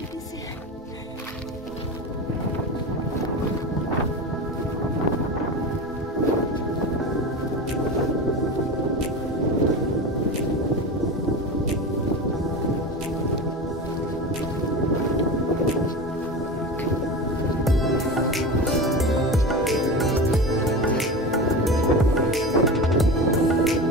Super sad.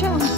这样